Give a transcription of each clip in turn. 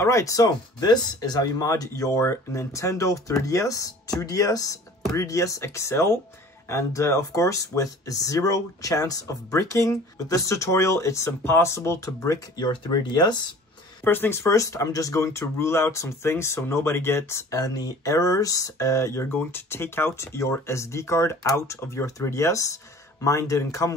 Alright, so this is how you mod your Nintendo 3DS, 2DS, 3DS XL, and uh, of course with zero chance of bricking. With this tutorial, it's impossible to brick your 3DS. First things first, I'm just going to rule out some things so nobody gets any errors. Uh, you're going to take out your SD card out of your 3DS. Mine didn't come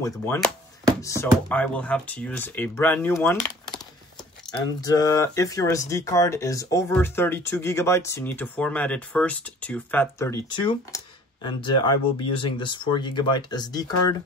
with one, so I will have to use a brand new one. And uh, if your SD card is over 32 gigabytes, you need to format it first to FAT32. And uh, I will be using this 4 gigabyte SD card.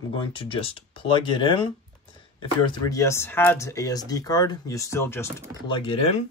I'm going to just plug it in. If your 3DS had a SD card, you still just plug it in.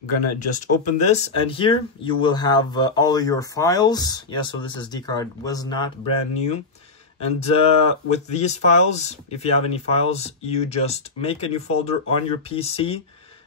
I'm gonna just open this and here you will have uh, all your files. Yeah, so this SD card was not brand new. And uh, with these files, if you have any files, you just make a new folder on your PC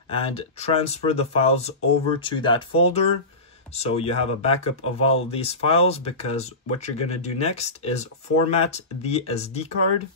and transfer the files over to that folder. So you have a backup of all of these files because what you're to do next is format the SD card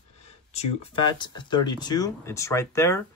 to FAT32. It's right there.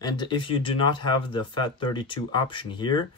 And if you do not have the FAT32 option here,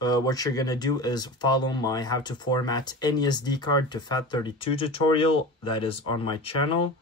uh, what you're going to do is follow my how to format any SD card to FAT32 tutorial that is on my channel.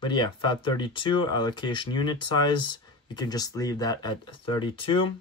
But yeah, FAT32 allocation unit size, you can just leave that at 32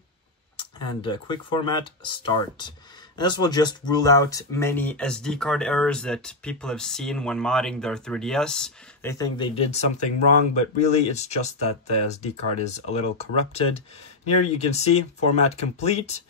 and uh, quick format start. And this will just rule out many SD card errors that people have seen when modding their 3DS. They think they did something wrong, but really it's just that the SD card is a little corrupted. Here you can see format complete.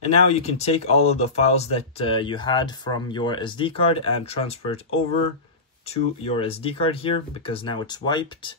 And now you can take all of the files that uh, you had from your SD card and transfer it over to your SD card here because now it's wiped.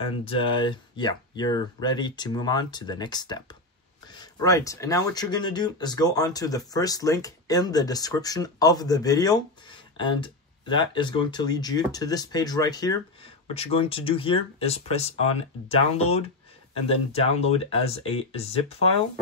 And uh, yeah, you're ready to move on to the next step. Right, and now what you're going to do is go onto the first link in the description of the video. And that is going to lead you to this page right here. What you're going to do here is press on download and then download as a zip file.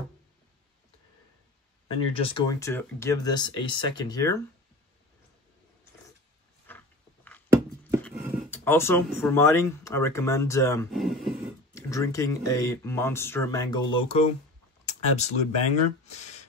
Then you're just going to give this a second here. Also, for modding, I recommend um, drinking a Monster Mango Loco absolute banger.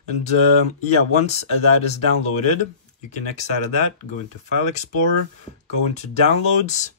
And um, yeah, once that is downloaded, you can X out of that, go into File Explorer, go into Downloads,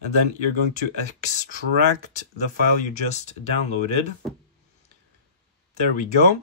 and then you're going to extract the file you just downloaded. There we go.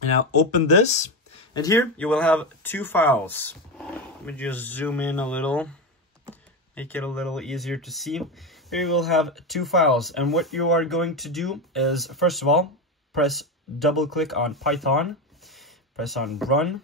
And now open this, and here you will have two files. Let me just zoom in a little, make it a little easier to see. Here you will have two files, and what you are going to do is, first of all, press double click on Python, press on run,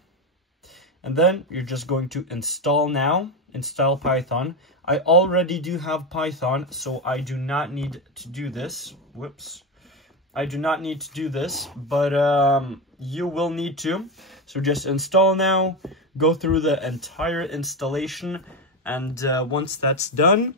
and then you're just going to install now, install Python. I already do have Python, so I do not need to do this. Whoops. I do not need to do this, but um, you will need to. So just install now, go through the entire installation, and uh, once that's done,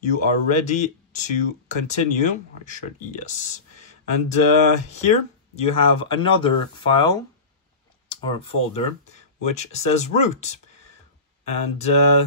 you are ready to continue. I should, yes. And uh, here, you have another file or folder which says root. And uh,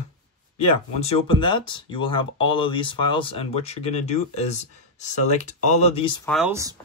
yeah, once you open that, you will have all of these files. And what you're going to do is select all of these files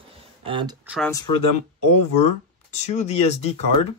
and transfer them over to the SD card.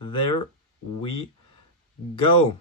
There we go.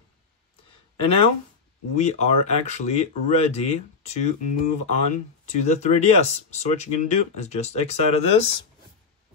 And now we are actually ready to move on to the 3DS. So what you're going to do is just X out of this.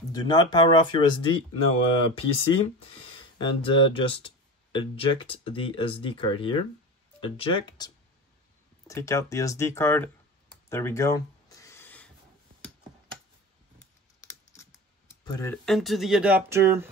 Do not power off your SD, no, uh, PC. And uh, just eject the SD card here. Eject. Take out the SD card. There we go. Put it into the adapter.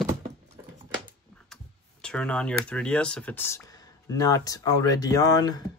Turn on your 3DS if it's not already on.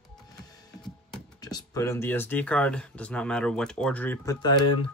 Just put in the SD card. Does not matter what order you put that in.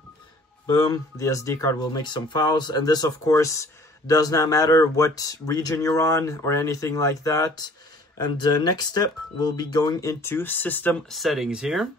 Boom. The SD card will make some files. And this, of course, does not matter what region you're on or anything like that. And the uh, next step, we'll be going into system settings here.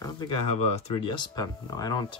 I don't think I have a 3DS pen. No, I don't.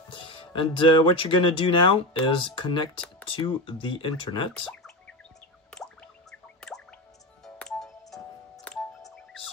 And uh, what you're going to do now is connect to the internet.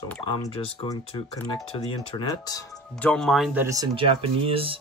So I'm just going to connect to the internet. Don't mind that it's in Japanese.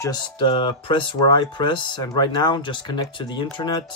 Just uh, press where I press. And right now, just connect to the internet.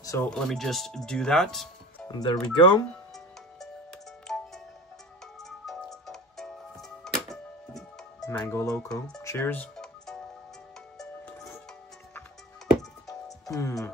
So let me just do that. And there we go. Mango Loco. Cheers. Hmm.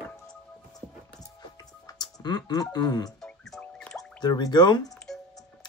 Mm-mm-mm. There we go.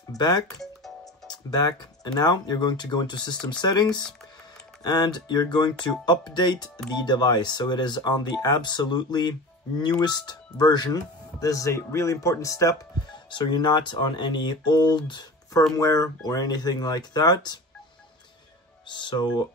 Back, back. And now you're going to go into system settings and you're going to update the device. So it is on the absolutely newest version. This is a really important step. So you're not on any old firmware or anything like that. So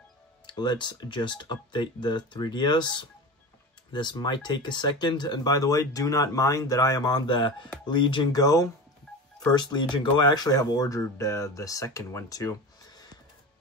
let's just update the 3DS. This might take a second. And by the way, do not mind that I am on the Legion Go. First Legion Go. I actually have ordered uh, the second one too.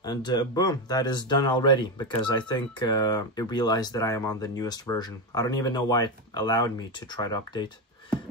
And uh, boom, that is done already because I think uh, it realized that I am on the newest version. I don't even know why it allowed me to try to update.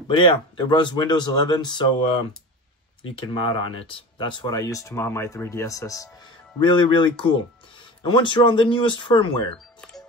But yeah, it runs Windows 11, so um, you can mod on it. That's what I used to mod my 3DSs. Really, really cool. And once you're on the newest firmware,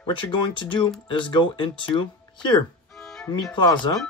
what you're going to do is go into here, Mii Plaza,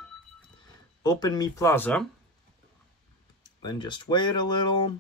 open Mii Plaza, then just wait a little,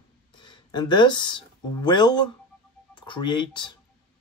and this will create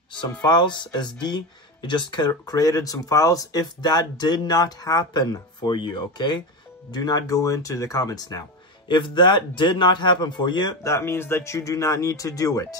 some files, SD, it just created some files. If that did not happen for you, okay, do not go into the comments now. If that did not happen for you, that means that you do not need to do it.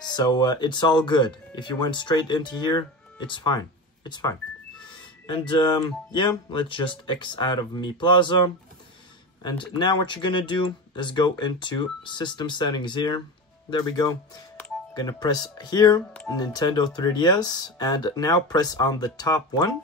So uh, it's all good. If you went straight into here, it's fine. It's fine. And um, yeah, let's just X out of Mii Plaza. And now what you're gonna do is go into system settings here. There we go. Gonna press here, Nintendo 3DS, and now press on the top one.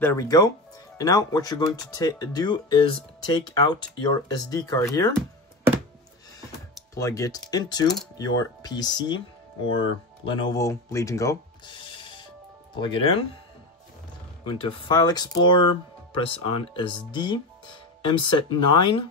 There we go. And now what you're going to do is take out your SD card here, plug it into your PC or Lenovo Legion Go plug it in, go into File Explorer, press on SD, MSET9,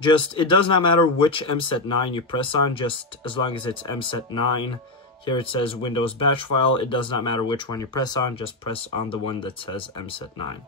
just, it does not matter which MSET9 you press on, just as long as it's MSET9. Here it says Windows batch file, it does not matter which one you press on, just press on the one that says MSET9.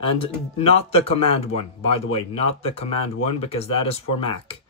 And not the command one, by the way, not the command one, because that is for Mac.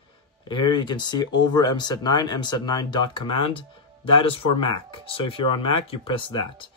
Here you can see over MSET9, MSET9.command, that is for Mac. So if you're on Mac, you press that.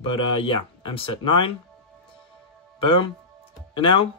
But uh, yeah, MSET9. Boom. And now,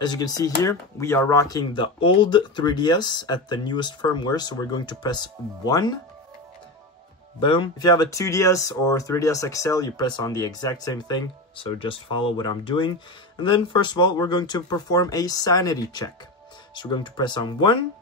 as you can see here, we are rocking the old 3DS at the newest firmware. So we're going to press 1. Boom. If you have a 2DS or 3DS XL, you press on the exact same thing. So just follow what I'm doing. And then first of all, we're going to perform a sanity check. So we're going to press on 1,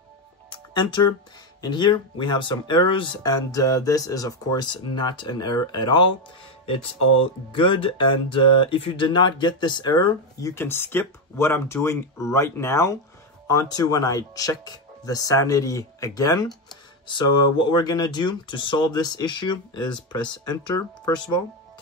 enter, and here we have some errors. And uh, this is of course not an error at all. It's all good. And uh, if you did not get this error, you can skip what I'm doing right now onto when I check the sanity again. So uh, what we're going to do to solve this issue is press enter, first of all.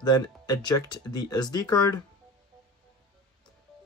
Then eject the SD card.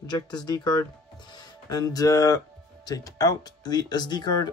Eject SD card. And uh, take out the SD card.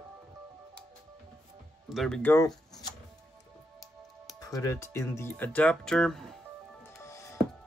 There we go put it in the adapter,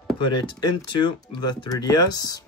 put it into the 3DS,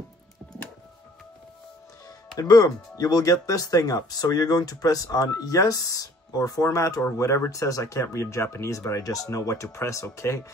and boom, you will get this thing up. So you're going to press on yes, or format, or whatever it says. I can't read Japanese, but I just know what to press, okay?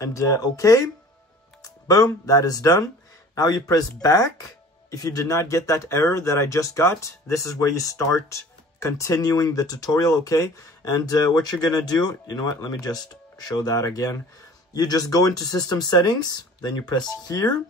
And uh, okay, boom, that is done. Now you press back. If you did not get that error that I just got, this is where you start continuing the tutorial, okay? And uh, what you're gonna do, you know what, let me just show that again. You just go into system settings, then you press here,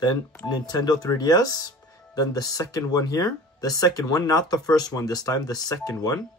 then Nintendo 3DS, then the second one here, the second one, not the first one this time, the second one,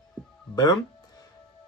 boom.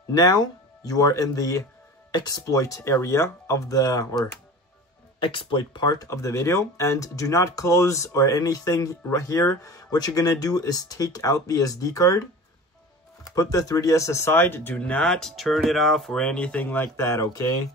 Now you are in the exploit area of the, or exploit part of the video and do not close or anything right here. What you're gonna do is take out the SD card Put the 3DS aside. Do not turn it off or anything like that, okay?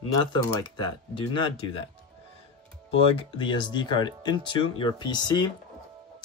Nothing like that. Do not do that. Plug the SD card into your PC.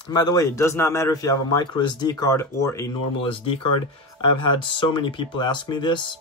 By the way, it does not matter if you have a micro SD card or a normal SD card. I've had so many people ask me this,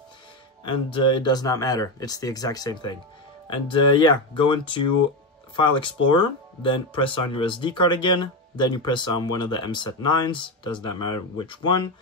and uh, it does not matter. It's the exact same thing. And uh, yeah, go into File Explorer, then press on your SD card again, then you press on one of the MSET9s, does not matter which one.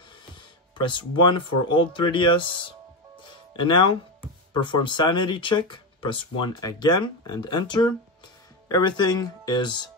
Press 1 for old 3DS. And now, perform sanity check, press 1 again and enter. Everything is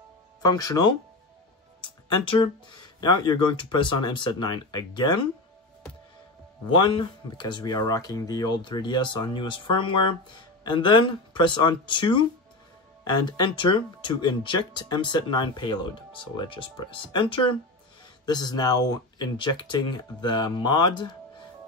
functional. Enter. Now you're going to press on MSET9 again. 1, because we are rocking the old 3DS on newest firmware. And then press on 2 and enter to inject MSET9 payload. So let's just press enter. This is now injecting the mod.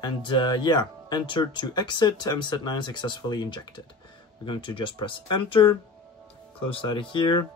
And uh, yeah, enter to exit, MSET9 successfully injected. We're going to just press enter, close out of here,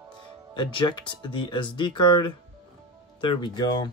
eject the SD card. There we go.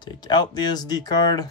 Take out the SD card.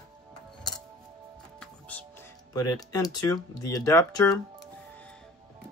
Oops. Put it into the adapter.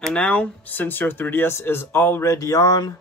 And now, since your 3DS is already on,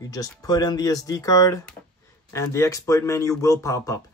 you just put in the SD card and the exploit menu will pop up.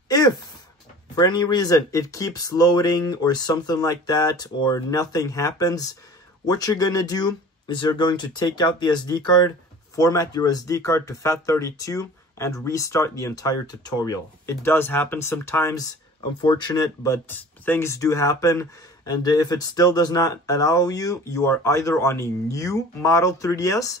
If, for any reason, it keeps loading or something like that or nothing happens, what you're going to do is you're going to take out the SD card, format your SD card to FAT32, and restart the entire tutorial. It does happen sometimes, unfortunate, but things do happen. And if it still does not allow you, you are either on a new model 3DS.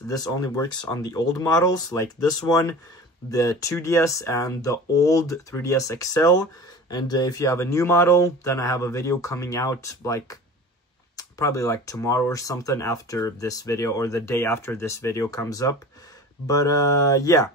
This only works on the old models like this one, the 2DS and the old 3DS XL. And uh, if you have a new model, then I have a video coming out like probably like tomorrow or something after this video or the day after this video comes up. But uh, yeah,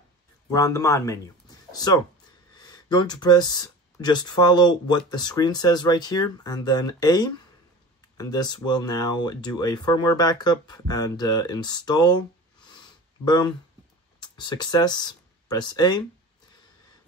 we're on the mod menu. So, going to press, just follow what the screen says right here, and then A, and this will now do a firmware backup and uh, install. Boom, success press A.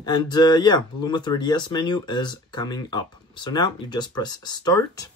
And uh, yeah, Luma 3DS menu is coming up. So now you just press start.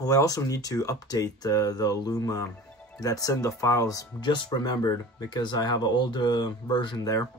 Oh, I also need to update the, the Luma that's in the files. Just remembered because I have an old uh, version there.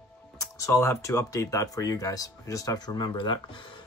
So I'll have to update that for you guys. I just have to remember that.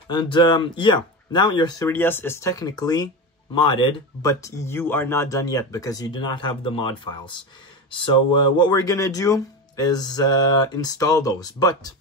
And um, yeah, now your 3DS is technically modded, but you are not done yet because you do not have the mod files. So uh, what we're gonna do is uh, install those. But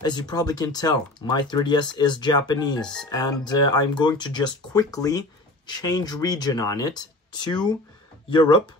as you probably can tell, my 3DS is Japanese and uh, I'm going to just quickly change region on it to Europe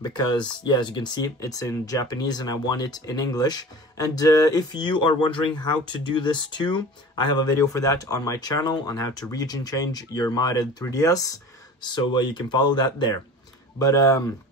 because yeah as you can see it's in Japanese and I want it in English and uh, if you are wondering how to do this too I have a video for that on my channel on how to region change your modded 3DS so uh, you can follow that there. But um,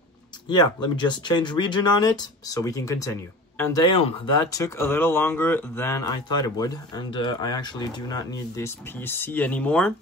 yeah, let me just change region on it so we can continue. And damn, that took a little longer than I thought it would, and uh, I actually do not need this PC anymore.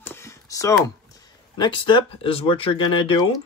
So, next step is what you're gonna do,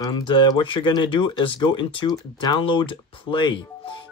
and uh, what you're gonna do is go into download play.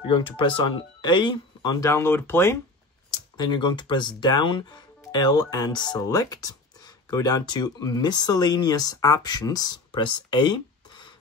You're going to press on A on download play, then you're going to press down L and select, go down to miscellaneous options, press A,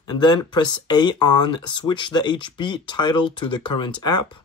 and then press A on switch the HB title to the current app,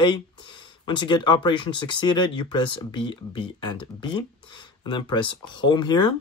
A. Once you get operation succeeded, you press B, B, and B, and then press home here,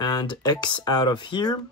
and X out of here,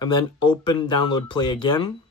and then open download play again.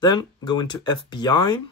Then go into FBI,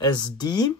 SD,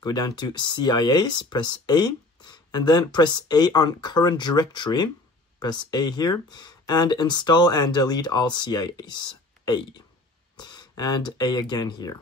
go down to CIAs, press A, and then press A on current directory, press A here, and install and delete all CIAs, A, and A again here.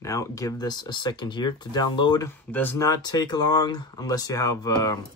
Now give this a second here to download. Does not take long unless you have um,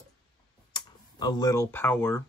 a little power.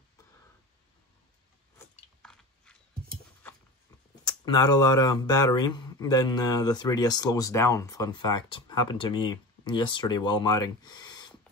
Not a lot of battery then uh, the 3DS slows down. Fun fact. Happened to me yesterday while modding.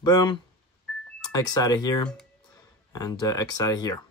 Boom. X out of here. And uh, X out of here.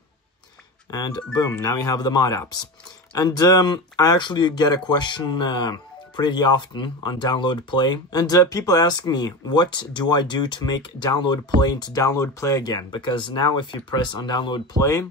And boom, now we have the mod apps. And um, I actually get a question uh, pretty often on Download Play. And uh, people ask me, what do I do to make Download Play into Download Play again? Because now if you press on Download Play,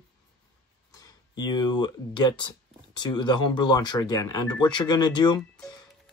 you get to the Homebrew Launcher again. And what you're going to do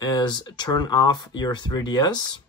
is turn off your 3DS.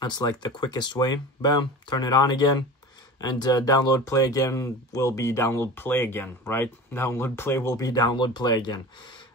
That's like the quickest way. Bam, turn it on again. And uh, download play again will be download play again, right? Download play will be download play again.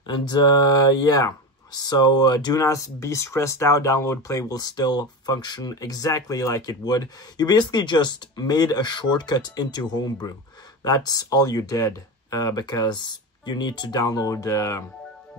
And uh, yeah, so uh, do not be stressed out. Download play will still function exactly like it would. You basically just made a shortcut into Homebrew. That's all you did uh, because you need to download uh,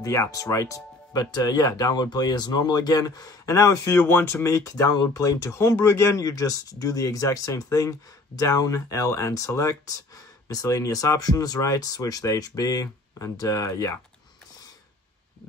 the apps, right? But uh, yeah, download play is normal again. And now if you want to make download play into homebrew again, you just do the exact same thing. Down, L and select. Miscellaneous options, right? Switch the HB. And uh, yeah,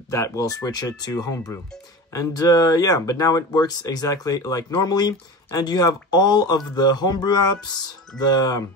that will switch it to homebrew. And uh, yeah, but now it works exactly like normally. And you have all of the homebrew apps. The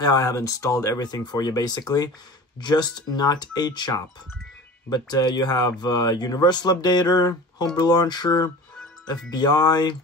I have installed everything for you basically. Just not hShop. But uh, you have uh, Universal Updater, Homebrew Launcher, FBI,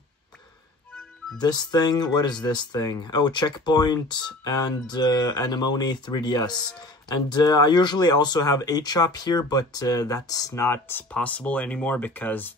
this thing, what is this thing? Oh, Checkpoint and uh, Anemone 3DS. And uh, I usually also have hShop here, but uh, that's not possible anymore because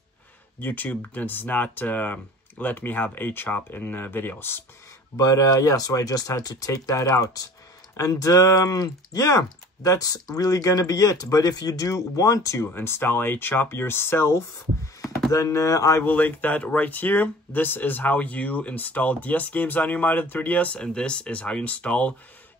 YouTube does not uh, let me have hShop in uh, videos. But uh, yeah, so I just had to take that out. And um, yeah, that's really gonna be it. But if you do want to install hShop yourself, then uh, I will link that right here. This is how you install DS games on your modded 3DS, and this is how you install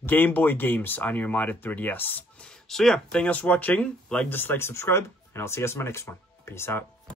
Game Boy games on your modded 3DS. So yeah, thank you for watching. Like, dislike, subscribe, and I'll see you guys in my next one. Peace out.